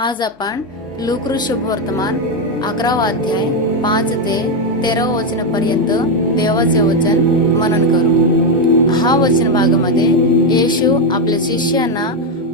आज आपण लुकृ शुभवर्तमान अकरावा अध्याय पाच ते तेरावं वचनापर्यंत देवाचे वचन मनन करू. हा वचन भागामध्ये येशू आपल्या शिष्यांना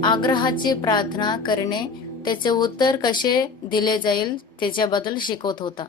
आग्रहाची प्रार्थना करणे त्याचे उत्तर कसे दिले जाईल त्याच्याबद्दल शिकवत होता.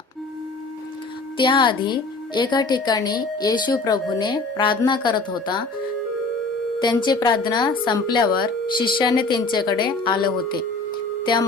त्याआधी एका ठिकाणी येशू प्रभूने प्रार्थना करत होता. त्यांची प्रार्थना संपल्यावर शिष्याने त्यांच्याकडे आले होते. त्या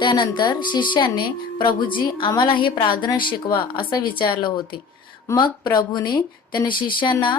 त्यानंतर शिष्याने प्रभूजी आम्हाला हे प्रार्थना शिकवा असं विचारलं होते. मग प्रभूने त्याने शिष्यांना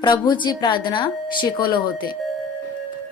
प्रभूची प्रार्थना शिकवलं होते.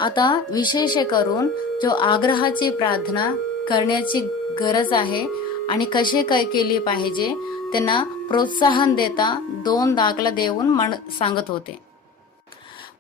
आता विशेष करून जो आग्रहाची प्रार्थना करण्याची गरज आहे आणि कसे काय केली पाहिजे त्यांना प्रोत्साहन देता दोन दाखला देऊन म्हण सांगत होते.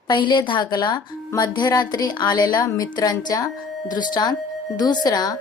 पहिले धाकला मध्यरात्री आलेला मित्रांच्या दृष्टांत. दुसरा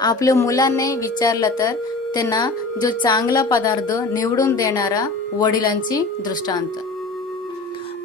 आपल्या मुलांनी विचारलं तर त्यांना जो चांगला पदार्थ निवडून देणारा वडिलांची दृष्टांत.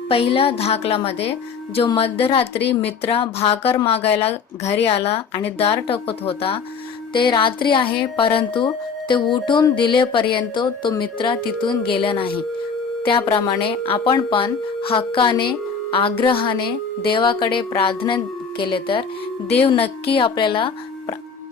पहिल्या धाकलामध्ये जो मध्यरात्री मित्रा भाकर मागायला घरी आला आणि दार टोकत होता ते रात्री आहे परंतु ते उठून दिलेपर्यंत तो मित्र तिथून गेला नाही. त्याप्रमाणे आपण पण हक्काने आग्रहाने देवाकडे प्रार्थना केले तर देव नक्की आपल्याला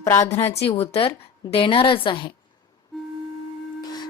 प्रार्थनाची उत्तर देणारच आहे.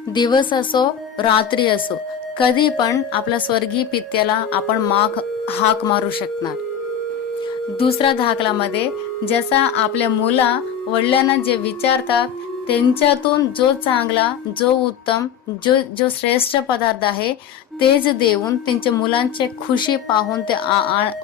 दिवस असो रात्री असो कधी पण आपल्या स्वर्गीय पित्याला आपण माग हाक मारू शकणार. दुसऱ्या धाकलामध्ये जसा आपल्या मुला वडिलांना जे विचारतात त्यांच्यातून जो चांगला जो उत्तम जो जो श्रेष्ठ पदार्थ आहे तेज देऊन त्यांच्या मुलांचे खुशी पाहून ते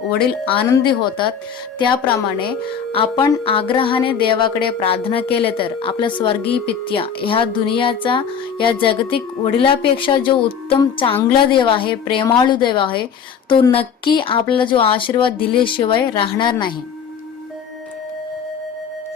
वडील आनंदी होतात. त्याप्रमाणे आपण आग्रहाने देवाकडे प्रार्थना केले तर आपल्या स्वर्गीय पित्या ह्या दुनियाचा या जागतिक वडिलापेक्षा जो उत्तम चांगला देव आहे प्रेमाळू देव आहे तो नक्की आपल्याला जो आशीर्वाद दिल्याशिवाय राहणार नाही.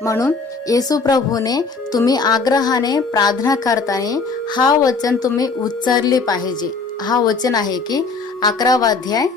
म्हणून येसू प्रभूने तुम्ही आग्रहाने प्रार्थना करताना हा वचन तुम्ही उच्चारले पाहिजे. हा वचन आहे की अकरावा अध्याय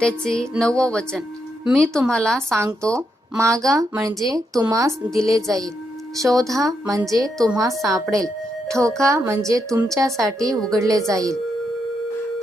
त्याचे नववं वचन. मी तुम्हाला सांगतो मागा म्हणजे तुम्हास दिले जाईल शोधा म्हणजे तुम्हा सापडेल ठोका म्हणजे तुमच्यासाठी उघडले जाईल.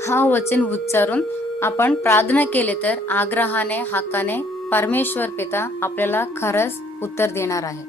हा वचन उच्चारून आपण प्रार्थना केले तर आग्रहाने हक्काने परमेश्वर पिता आपल्याला खरंच उत्तर देणार आहे.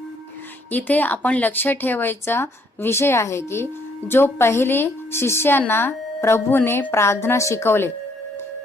इथे आपण लक्ष ठेवायचा विषय आहे की जो पहिले शिष्यांना प्रभूने प्रार्थना शिकवले.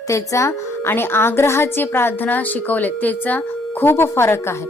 त्याचा आणि आग्रहाची प्रार्थना शिकवले. त्याचा खूप फरक आहे.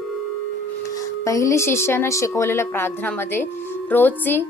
पहिली शिष्यानं शिकवलेल्या प्रार्थनामध्ये रोजची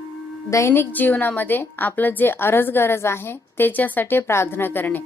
दैनिक जीवनामध्ये आपलं जे अरज गरज आहे त्याच्यासाठी प्रार्थना करणे.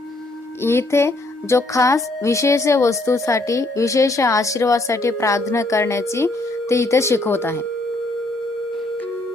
इथे जो खास विशेष वस्तूसाठी विशेष आशीर्वादासाठी प्रार्थना करण्याची ते इथे शिकवत आहे.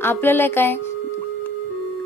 आपल्याला काय?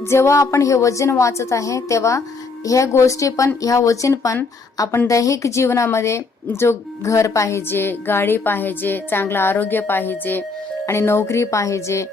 जेव्हा आपण हे वचन वाचत आहे तेव्हा ह्या गोष्टी पण ह्या वचन पण आपण दैहिक जीवनामध्ये जो घर पाहिजे गाडी पाहिजे चांगलं आरोग्य पाहिजे आणि नोकरी पाहिजे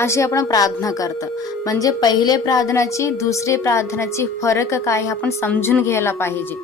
अशी आपण प्रार्थना करतो. म्हणजे पहिले प्रार्थनाची दुसरी प्रार्थनाची फरक काय आपण समजून घ्यायला पाहिजे.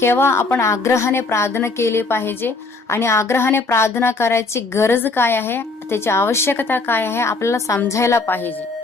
केव्हा आपण आग्रहाने प्रार्थना केली पाहिजे आणि आग्रहाने प्रार्थना करायची गरज काय आहे त्याची आवश्यकता काय आहे आपल्याला समजायला पाहिजे.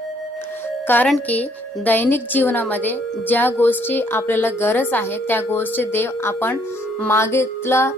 कारण की दैनिक जीवनामध्ये ज्या गोष्टी आपल्याला गरज आहे त्या गोष्टी देव आपण मागितला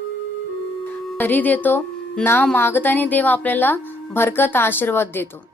तरी देतो. ना मागताना देव आपल्याला भरकत आशीर्वाद देतो.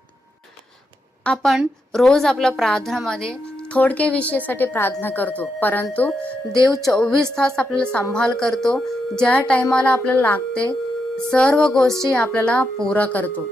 आपण रोज आपल्या प्रार्थनामध्ये थोडके विषयासाठी प्रार्थना करतो. परंतु देव चोवीस तास आपल्याला सांभाळ करतो. ज्या टायमाला आपल्याला लागते सर्व गोष्टी आपल्याला पुरा करतो.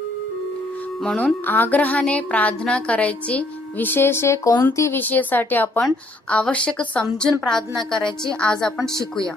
म्हणून आग्रहाने प्रार्थना करायची विशेष कोणती विषयासाठी आपण आवश्यक समजून प्रार्थना करायची आज आपण शिकूया.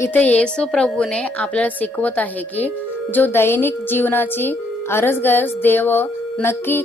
इथे येसू प्रभूने आपल्याला शिकवत आहे की जो दैनिक जीवनाची अरज गरज देव नक्की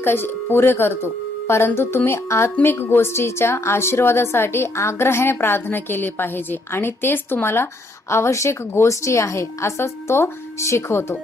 पुरे करतो. परंतु तुम्ही आत्मिक गोष्टीच्या आशीर्वादासाठी आग्रहाने प्रार्थना केली पाहिजे आणि तेच तुम्हाला आवश्यक गोष्टी आहे असंच तो शिकवतो.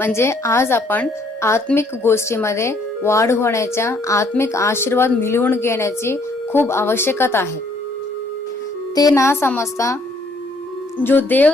म्हणजे आज आपण आत्मिक गोष्टीमध्ये वाढ होण्याच्या आत्मिक आशीर्वाद मिळवून घेण्याची खूप आवश्यकता आहे. ते ना समजता जो देव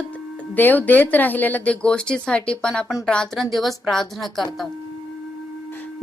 देव देत राहिलेल्या दे गोष्टीसाठी पण आपण रात्रंदिवस प्रार्थना करतात.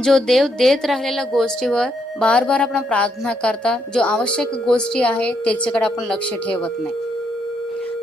जो देव देत राहिलेल्या गोष्टीवर बार बार आपण प्रार्थना करतात जो आवश्यक गोष्टी आहे त्याच्याकडे आपण लक्ष ठेवत नाही.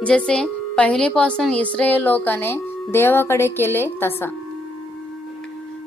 जसे पहिलेपासून इस्रायल लोकाने देवाकडे केले तसा.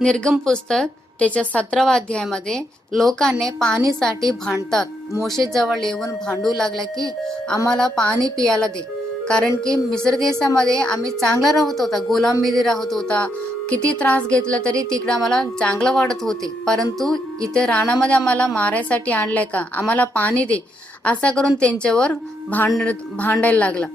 निर्गम पुस्तक त्याच्या सतरावा अध्यायामध्ये लोकांनी पाणीसाठी भांडतात. मोशे जवळ येऊन भांडू लागला की आम्हाला पाणी पियाला दे. कारण की मिसर देशामध्ये आम्ही चांगला राहत होता गुलाममध्ये राहत होता. किती त्रास घेतला तरी तिकडे आम्हाला चांगलं वाटत होते. परंतु इथे रानामध्ये आम्हाला मारायसाठी आणलंय का? आम्हाला पाणी दे. असा करून त्यांच्यावर भांड भांडायला लागला.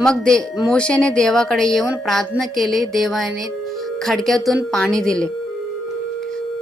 मग दे मोशेने देवाकडे येऊन प्रार्थना केली देवाने खडक्यातून पाणी दिले.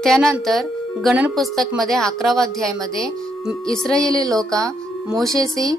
त्यानंतर गणन पुस्तकमध्ये अकरावा अध्यायामध्ये इस्रायली लोक मोशेशी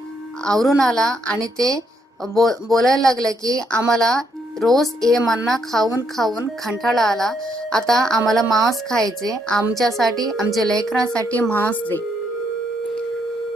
आवरून आला आणि ते बो बोलायला लागलं की आम्हाला रोज ए मन्ना खाऊन खाऊन खंटाळा आला. आता आम्हाला मांस खायचे आमच्यासाठी आमच्या लेकरांसाठी मांस दे.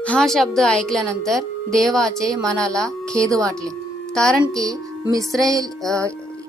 हा शब्द ऐकल्यानंतर देवाचे मनाला खेद वाटले. कारण की मिस्राईल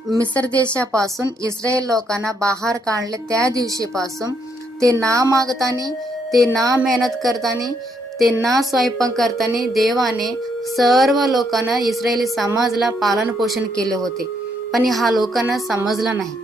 मिस्र देशापासून इस्रायल लोकांना बाहेर काढले त्या दिवशीपासून ते ना मागतानी ते ना मेहनत करताना ते ना स्वयंपाक करताना देवाने सर्व लोकांना इस्रायली समाजला पालन पोषण केले होते. पण हा लोकांना समजला नाही.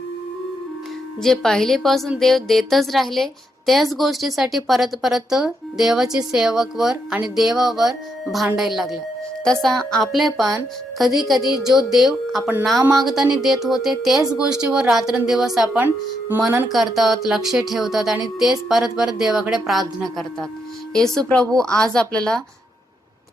जे पहिलेपासून देव देतच राहिले त्याच गोष्टीसाठी परत परत देवाचे सेवकवर आणि देवावर भांडायला लागलं. तसा आपले पण कधी कधी जो देव आपण ना मागताना देत होते त्याच गोष्टीवर रात्रंदिवस आपण मनन करतात लक्ष ठेवतात आणि तेच परत परत देवाकडे प्रार्थना करतात. येसू प्रभू आज आपल्याला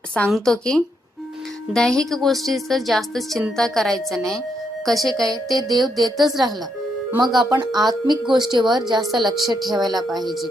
सांगतो की दैहिक गोष्टीचं जास्त चिंता करायचं नाही. कसे काय? ते देव देतच राहिला. मग आपण आत्मिक गोष्टीवर जास्त लक्ष ठेवायला पाहिजे.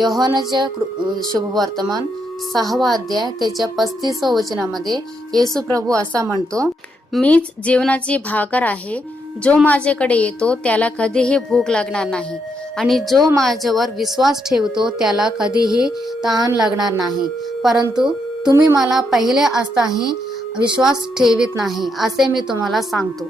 योहानाच्या कृ- शुभवर्तमान सहावा अध्याय त्याच्या पस्तीस वचनामध्ये येसू प्रभू असा म्हणतो मीच जीवनाची भाकर आहे. जो माझ्याकडे येतो त्याला कधीही भूक लागणार नाही. आणि जो माझ्यावर विश्वास ठेवतो त्याला कधीही ताण लागणार नाही. परंतु तुम्ही मला पहिले असताही विश्वास ठेवित नाही असे मी तुम्हाला सांगतो.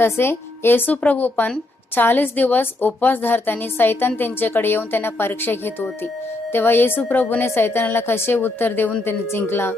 तसे येसू प्रभू पण चाळीस दिवस उपवास धरताना सैतान त्यांच्याकडे येऊन त्यांना परीक्षा घेत होती. तेव्हा येसू प्रभूने सैतानाला कसे उत्तर देऊन त्यांनी जिंकला?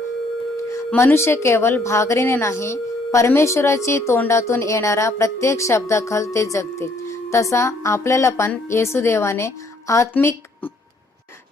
मनुष्य केवळ भाकरीने नाही परमेश्वराची तोंडातून येणारा प्रत्येक शब्दाखल ते जगते. तसा आपल्याला पण येसुदेवाने आत्मिक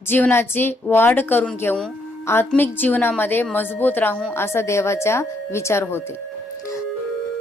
जीवनाची वाढ करून घेऊ आत्मिक जीवनामध्ये मजबूत राहू असा देवाचा विचार होते.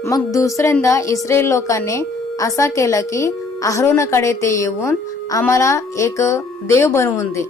मग दुसऱ्यांदा इस्रायल लोकांनी असा केला की अहरोनाकडे ते येऊन आम्हाला एक देव बनवून दे.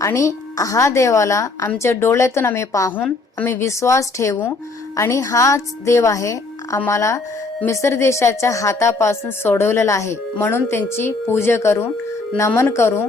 आणि हा देवाला आमच्या डोळ्यातून आम्ही पाहून आम्ही विश्वास ठेवू आणि हाच देव आहे आम्हाला मिसर देशाच्या हातापासून सोडवलेला आहे. म्हणून त्यांची पूजा करू नमन करू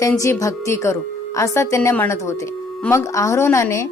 त्यांची भक्ती करू असं त्यांनी म्हणत होते. मग अहरोनाने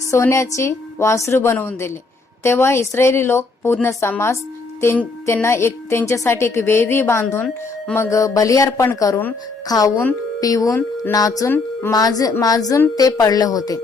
सोन्याची वासरू बनवून दिले. तेव्हा इस्रायली लोक पूर्ण समाज त्यांना एक त्यांच्यासाठी एक वेदी बांधून मग बलियार्पण करून खाऊन पिऊन नाचून माज माजून ते पडले होते.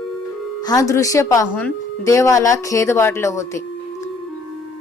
हा दृश्य पाहून देवाला खेद वाटले होते.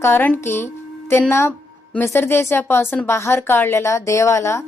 कारण की त्यांना मिसर देशापासून बाहेर काढलेला देवाला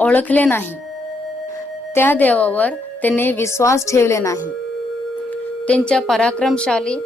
ओळखले नाही. त्या देवावर त्यांनी विश्वास ठेवले नाही. त्यांच्या पराक्रमशाली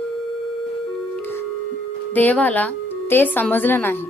देवाला ते समजलं नाही.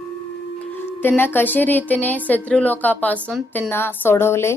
त्यांना कशी रीतीने शत्रू लोकांपासून त्यांना सोडवले?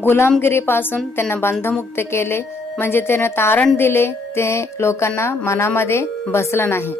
गुलामगिरीपासून त्यांना बंधमुक्त केले. म्हणजे त्यांना तारण दिले ते लोकांना मनामध्ये बसलं नाही.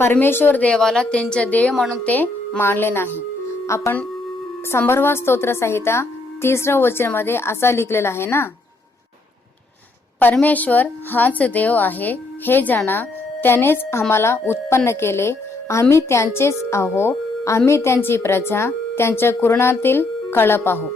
परमेश्वर देवाला त्यांचे देव म्हणून ते मानले नाही. आपण संभरवा स्तोत्र संहिता तिसऱ्या वचनामध्ये असा लिहिलेला आहे ना? परमेश्वर हाच देव आहे हे जाणा त्यानेच आम्हाला उत्पन्न केले. आम्ही त्यांचेच आहो. आम्ही त्यांची प्रजा त्यांच्या कुरणातील कळप आहो.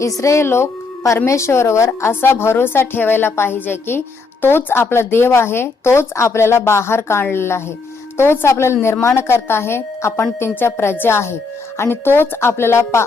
इस्रायल लोक परमेश्वरवर असा भरोसा ठेवायला पाहिजे की तोच आपला देव आहे तोच आपल्याला बाहेर काढलेला आहे. तोच आपल्याला निर्माण करत आहे. आपण त्यांच्या प्रजा आहे. आणि तोच आपल्याला पा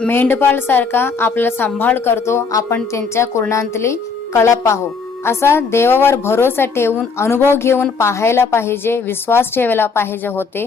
मेंढपाळ सारखा आपल्याला सांभाळ करतो. आपण त्यांच्या कुरणांतली कळप आहो. असा देवावर भरोसा ठेवून अनुभव घेऊन पाहायला पाहिजे विश्वास ठेवायला पाहिजे होते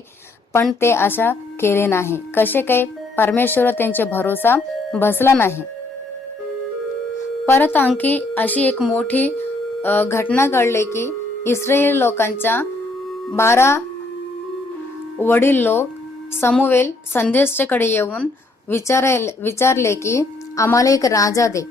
पण ते अशा केले नाही. कसे काही परमेश्वर त्यांचे भरोसा बसला नाही. परत आणखी अशी एक मोठी घटना घडली की इस्रायल लोकांच्या बारा वडील लोक समूवेल संदेशाकडे येऊन विचारायला विचारले की आम्हाला एक राजा दे.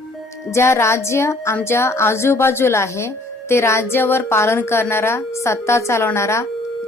ज्या राज्य आमच्या आजूबाजूला आहे ते राज्यावर पालन करणारा सत्ता चालवणारा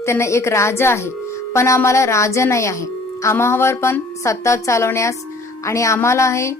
त्यांना एक राजा आहे. पण आम्हाला राजा नाही आहे. आम्हावर पण सत्ता चालवण्यास आणि आम्हाला हे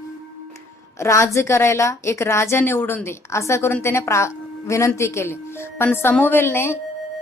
राज करायला एक राजा निवडून दे असं करून त्याने प्रा विनंती केली. पण समोवेलने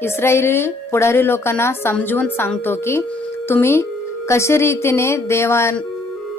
इस्रायली पुढारी लोकांना समजवून सांगतो की तुम्ही कशा रीतीने देवा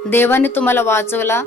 देवाने तुम्हाला वाचवला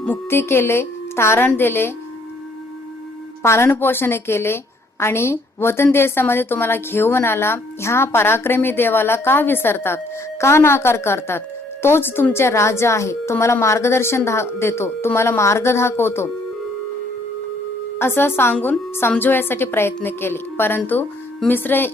मुक्ती केले तारण दिले पालनपोषण केले आणि वतन देशामध्ये तुम्हाला घेऊन आला. ह्या पराक्रमी देवाला का विसरतात? का नाकार करतात? तोच तुमच्या राजा आहे. तुम्हाला मार्गदर्शन धा- देतो. तुम्हाला मार्ग दाखवतो. असं सांगून समजवण्यासाठी प्रयत्न केले. परंतु मिश्र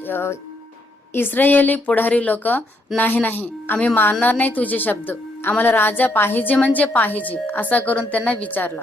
इस्रायली पुढारी लोक नाही नाही आम्ही मानणार नाही तुझे शब्द. आम्हाला राजा पाहिजे म्हणजे पाहिजे असं करून त्यांना विचारला.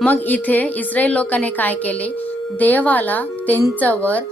मग इथे इस्रायल लोकांनी काय केले? देवाला त्यांच्यावर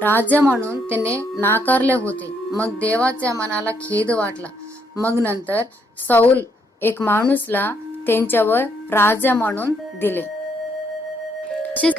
राज्य म्हणून त्याने नाकारले होते. मग देवाच्या मनाला खेद वाटला. मग नंतर सौल एक माणूसला त्यांच्यावर राजा म्हणून दिले.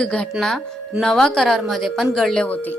घटना नवा करारमध्ये पण घडले होते.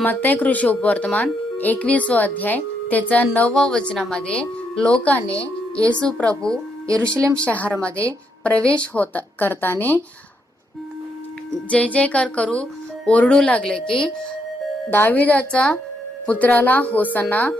मत्तय कृषी उपवर्तमान एकवीसवा अध्याय त्याच्या नववा वचनामध्ये लोकांनी येसू प्रभू येरुशलेम शहरमध्ये प्रवेश होता करताना जय जयकार करू ओरडू लागले की दाविदाचा पुत्राला होसना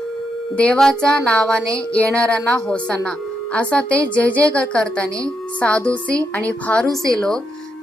देवाच्या नावाने येणाऱ्यांना होसना. असा ते जय जयकार करताना साधुसी आणि फारुसी लोक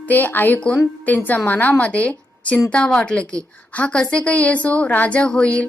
ते ऐकून त्यांच्या मनामध्ये चिंता वाटलं की हा कसे काही येसू राजा होईल?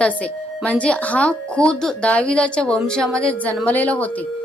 तसे. म्हणजे हा खुद दाविदाच्या वंशामध्ये जन्मलेला होते.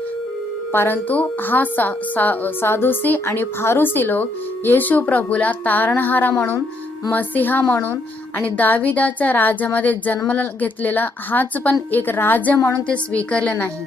परंतु हा सा, सा, साधुसी आणि फारुसी लोक येशू प्रभूला तारणहारा म्हणून मसिहा म्हणून आणि दाविदाच्या राज्यामध्ये जन्म घेतलेला हाच पण एक राजा म्हणून ते स्वीकारले नाही.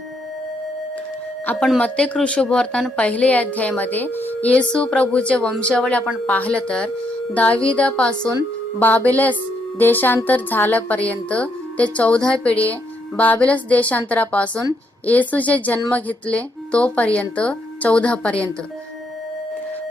आपण मते कृषुभवर्तन पहिले अध्यायामध्ये येसू प्रभूचे वंशावळी आपण पाहिलं तर दाविदापासून बाबेलस देशांतर झाल्यापर्यंत ते चौदा पिढी बाबेलस देशांतरापासून येसूचे जन्म घेतले तोपर्यंत चौदा पर्यंत.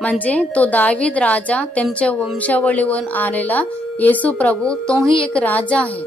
म्हणजे तो दावीद राजा त्यांच्या वंशावळीवरून आलेला येसू प्रभू तोही एक राजा आहे.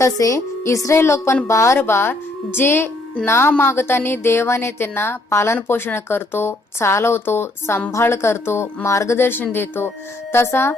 तसे इस्रायल लोक पण बार बार जे ना मागताना देवाने त्यांना पालन पोषण करतो चालवतो सांभाळ करतो मार्गदर्शन देतो. तसा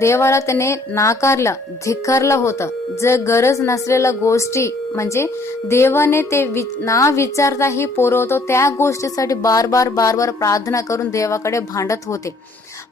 देवाला त्याने नाकारला धिक्कारला होता. जर गरज नसलेल्या गोष्टी म्हणजे देवाने ते वि- ना विचारताही पुरवतो त्या गोष्टीसाठी बार बार बार बार प्रार्थना करून देवाकडे भांडत होते.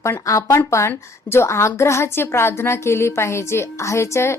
पण आपण पण जो आग्रहाची प्रार्थना केली पाहिजे ह्याच्या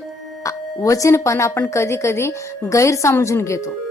वचन पण आपण कधी कधी गैरसमजून घेतो.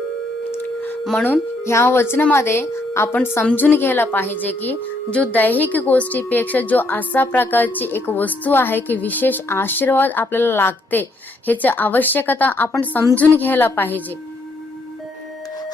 म्हणून ह्या वचनामध्ये आपण समजून घ्यायला पाहिजे की जो दैहिक गोष्टीपेक्षा जो असा प्रकारची एक वस्तू आहे की विशेष आशीर्वाद आपल्याला लागते ह्याची आवश्यकता आपण समजून घ्यायला पाहिजे.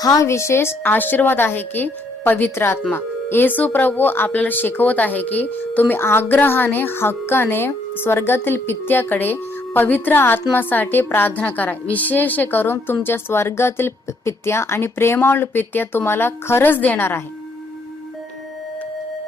हा विशेष आशीर्वाद आहे की पवित्र आत्मा. येसू प्रभू आपल्याला शिकवत आहे की तुम्ही आग्रहाने हक्काने स्वर्गातील पित्याकडे पवित्र आत्मासाठी प्रार्थना करा. विशेष करून तुमच्या स्वर्गातील पित्या आणि प्रेमाळ पित्या तुम्हाला खरंच देणार आहे.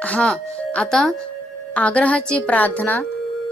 हा आता आग्रहाची प्रार्थना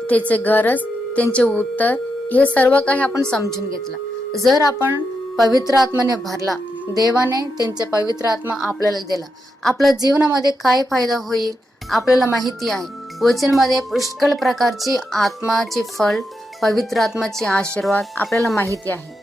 त्याचे गरज त्यांचे उत्तर हे सर्व काही आपण समजून घेतलं. जर आपण पवित्र आत्माने भरला देवाने त्यांचा पवित्र आत्मा आपल्याला दिला आपल्या जीवनामध्ये काय फायदा होईल? आपल्याला माहिती आहे. वचनमध्ये पुष्कळ प्रकारची आत्माची फळ पवित्र आत्माची आशीर्वाद आपल्याला माहिती आहे.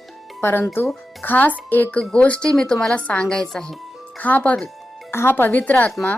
परंतु खास एक गोष्टी मी तुम्हाला सांगायचं आहे. हा पवि हा पवित्र आत्मा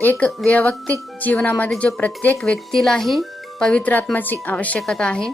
एक वैयक्तिक जीवनामध्ये जो प्रत्येक व्यक्तीलाही पवित्र आत्माची आवश्यकता आहे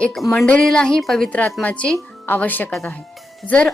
एक मंडळीलाही पवित्र आत्माची आवश्यकता आहे. जर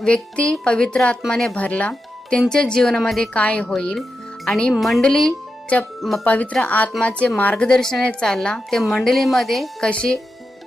व्यक्ती पवित्र आत्माने भरला त्यांच्या जीवनामध्ये काय होईल आणि मंडळीच्या पवित्र आत्माचे मार्गदर्शने चालला ते मंडळीमध्ये कशी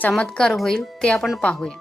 चमत्कार होईल ते आपण पाहूया.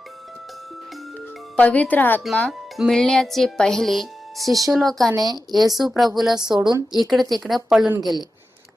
पवित्र आत्मा मिळण्याचे पहिले शिष्यलोकाने येसू प्रभूला सोडून इकडे तिकडे पळून गेले.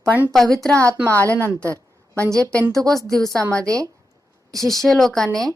पण पवित्र आत्मा आल्यानंतर म्हणजे पेंतुकोस दिवसामध्ये शिष्य लोकाने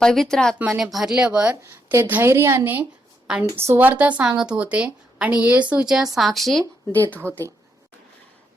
पवित्र आत्माने भरल्यावर ते धैर्याने आणि सुवार्ता सांगत होते आणि येसूच्या साक्षी देत होते.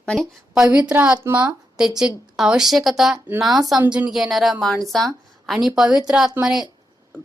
म्हणजे पवित्र आत्मा त्याची आवश्यकता ना समजून घेणारा माणसा आणि पवित्र आत्माने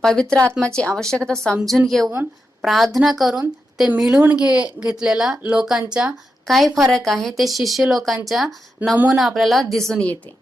पवित्र आत्माची आवश्यकता समजून घेऊन प्रार्थना करून ते मिळवून घे घेतलेला लोकांच्या काय फरक आहे ते शिष्य लोकांच्या नमुना आपल्याला दिसून येते.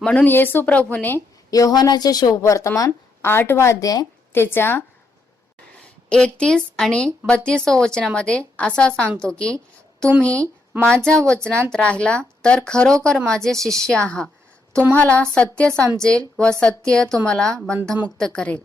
म्हणून येसू प्रभूने योहानाचे शुभवर्तमान आठवा अध्याय त्याच्या एकतीस आणि बत्तीस वचनामध्ये असा सांगतो की तुम्ही माझ्या वचनात राहिला तर खरोखर माझे शिष्य आहात तुम्हाला सत्य समजेल व सत्य तुम्हाला बंधमुक्त करेल.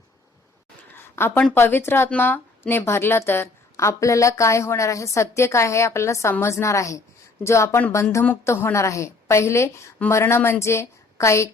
आपण पवित्र आत्माने भरला तर आपल्याला काय होणार आहे? सत्य काय आहे? आपल्याला समजणार आहे. जो आपण बंधमुक्त होणार आहे. पहिले मरण म्हणजे काही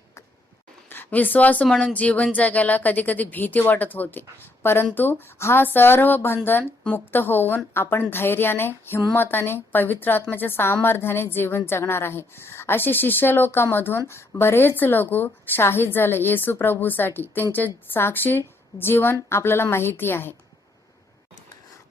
विश्वास म्हणून जीवन जगायला कधी कधी भीती वाटत होती. परंतु हा सर्व बंधन मुक्त होऊन आपण धैर्याने हिंमताने पवित्र आत्म्याच्या सामर्थ्याने जीवन जगणार आहे. अशी शिष्य लोकांमधून बरेच लोक शाहीद झाले येसू प्रभूसाठी. त्यांचे साक्षी जीवन आपल्याला माहिती आहे.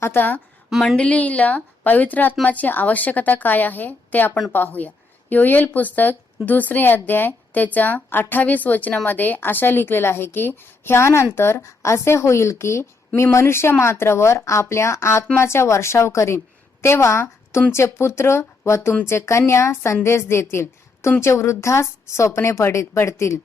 आता मंडलीला पवित्र आत्माची आवश्यकता काय आहे ते आपण पाहूया. योयल पुस्तक दुसरे अध्याय त्याच्या अठ्ठावीस वचनामध्ये अशा लिहिलेलं आहे की ह्यानंतर असे होईल की मी मनुष्य मात्रावर आपल्या आत्माचा वर्षाव करीन. तेव्हा तुमचे पुत्र व तुमचे कन्या संदेश देतील. तुमचे वृद्धास स्वप्ने पडतील.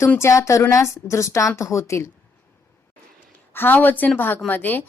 तुमच्या तरुणास दृष्टांत होतील. हा वचन भागमध्ये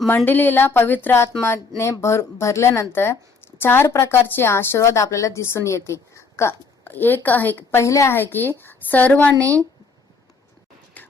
मंडलीला पवित्र आत्माने भर भरल्यानंतर चार प्रकारचे आशीर्वाद आपल्याला दिसून येते. का एक आहे पहिले आहे की सर्वांनी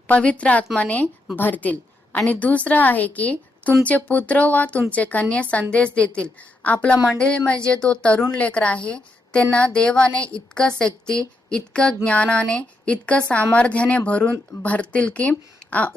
पवित्र आत्माने भरतील. आणि दुसरं आहे की तुमचे पुत्र व तुमचे कन्या संदेश देतील. आपला मंडळी म्हणजे तो तरुण लेकर आहे. त्यांना देवाने इतकं शक्ती इतकं ज्ञानाने इतकं सामर्थ्याने भरून भरतील की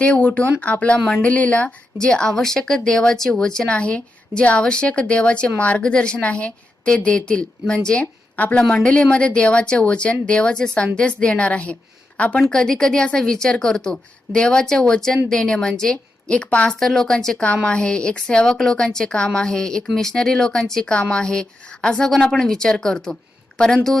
ते उठून आपल्या मंडळीला जे आवश्यक देवाचे वचन आहे जे आवश्यक देवाचे मार्गदर्शन आहे ते देतील. म्हणजे आपल्या मंडळीमध्ये देवाचे वचन देवाचे संदेश देणार आहे. आपण कधी कधी असा विचार करतो देवाचे वचन देणे म्हणजे एक पास्तर लोकांचे काम आहे एक सेवक लोकांचे काम आहे एक मिशनरी लोकांचे काम आहे असा कोण आपण विचार करतो. परंतु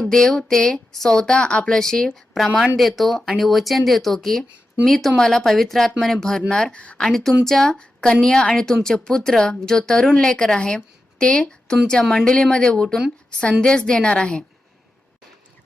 देव ते स्वतः आपल्याशी प्रमाण देतो आणि वचन देतो की मी तुम्हाला पवित्र आत्माने भरणार आणि तुमच्या कन्या आणि तुमचे पुत्र जो तरुण लेकर आहे ते तुमच्या मंडळीमध्ये उठून संदेश देणार आहे.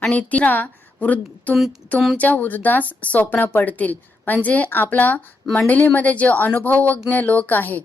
आणि तिला वृद्ध तुम तुमच्या वृद्धास स्वप्न पडतील. म्हणजे आपला मंडळीमध्ये जे अनुभवज्ञ लोक आहे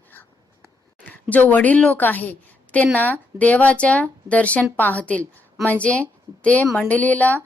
जो वडील लोक आहे त्यांना देवाच्या दर्शन पाहतील. म्हणजे ते मंडळीला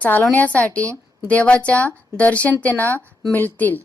चालवण्यासाठी देवाच्या दर्शन त्यांना मिळतील.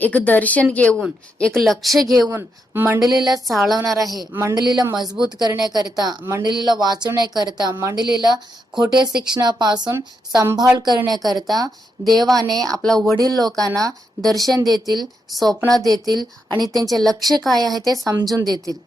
एक दर्शन घेऊन एक लक्ष घेऊन मंडळीला चालवणार आहे. मंडळीला मजबूत करण्याकरिता मंडळीला वाचवण्याकरिता मंडळीला खोट्या शिक्षणापासून सांभाळ करण्याकरिता देवाने आपला वडील लोकांना दर्शन देतील स्वप्न देतील आणि त्यांचे लक्ष काय आहे ते समजून देतील.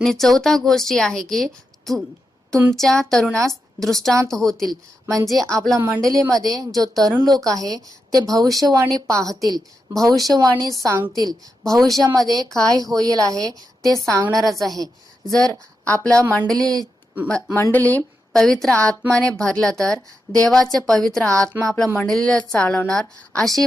आणि चौथा गोष्टी आहे की तू तुमच्या तरुणास दृष्टांत होतील. म्हणजे आपल्या मंडळीमध्ये जो तरुण लोक आहे ते भविष्यवाणी पाहतील भविष्यवाणी सांगतील. भविष्यामध्ये काय होईल आहे ते सांगणारच आहे. जर आपला मंडळी मंडळी पवित्र आत्माने भरलं तर देवाचे पवित्र आत्मा आपल्या मंडळीला चालवणार अशी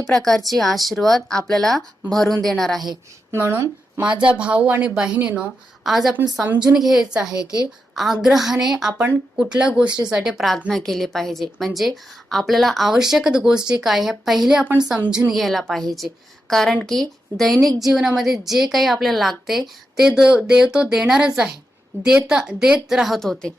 प्रकारची आशीर्वाद आपल्याला भरून देणार आहे. म्हणून माझा भाऊ आणि बहिणीनो आज आपण समजून घ्यायचं आहे की आग्रहाने आपण कुठल्या गोष्टीसाठी प्रार्थना केली पाहिजे. म्हणजे आपल्याला आवश्यक गोष्टी काय ह्या पहिले आपण समजून घ्यायला पाहिजे. कारण की दैनिक जीवनामध्ये जे काही आपल्याला लागते ते द- देव तो देणारच आहे. देत देत राहत होते.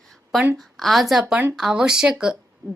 पण आज आपण आवश्यक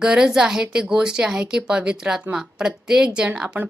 गरज आहे ते गोष्टी आहे की पवित्र आत्मा. प्रत्येक जण आपण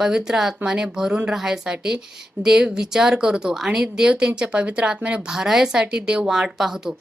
पवित्र आत्माने भरून राहायसाठी देव विचार करतो आणि देव त्यांच्या पवित्र आत्म्याने भरायसाठी देव वाट पाहतो.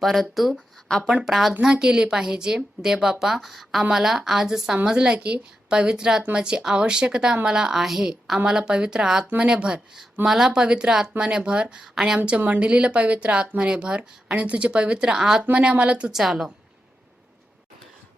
परंतु आपण प्रार्थना केली पाहिजे देव बापा आम्हाला आज समजलं की पवित्र आत्माची आवश्यकता आम्हाला आहे. आम्हाला पवित्र आत्माने भर. मला पवित्र आत्माने भर आणि आमच्या मंडळीला पवित्र आत्माने भर आणि तुझे पवित्र आत्माने आम्हाला तू चालव.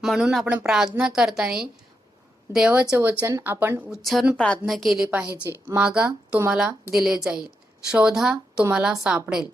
म्हणून आपण प्रार्थना करताना देवाचे वचन आपण उच्चारण प्रार्थना केली पाहिजे. मागा तुम्हाला दिले जाईल. शोधा तुम्हाला सापडेल.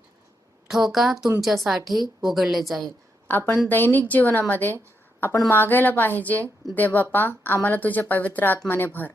ठोका तुमच्यासाठी उघडले जाईल. आपण दैनिक जीवनामध्ये आपण मागायला पाहिजे देवबापा आम्हाला तुझ्या पवित्र आत्माने भर.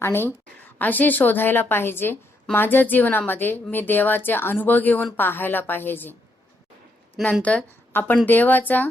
आणि अशी शोधायला पाहिजे माझ्या जीवनामध्ये मी देवाचे अनुभव घेऊन पाहायला पाहिजे. नंतर आपण देवाचा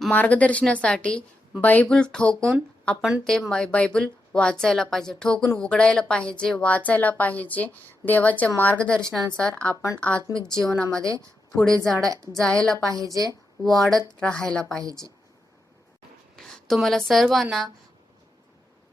मार्गदर्शनासाठी बायबल ठोकून आपण ते मै- बायबल वाचायला पाहिजे ठोकून उघडायला पाहिजे वाचायला पाहिजे. देवाच्या मार्गदर्शनानुसार आपण आत्मिक जीवनामध्ये पुढे जाडा जायला पाहिजे वाढत राहायला पाहिजे. तुम्हाला सर्वांना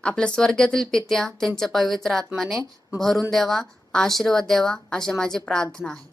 आपल्या स्वर्गातील पित्या त्यांच्या पवित्र आत्माने भरून द्यावा आशीर्वाद द्यावा अशी माझी प्रार्थना आहे.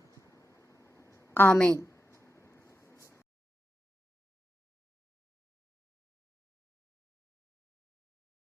आमेन.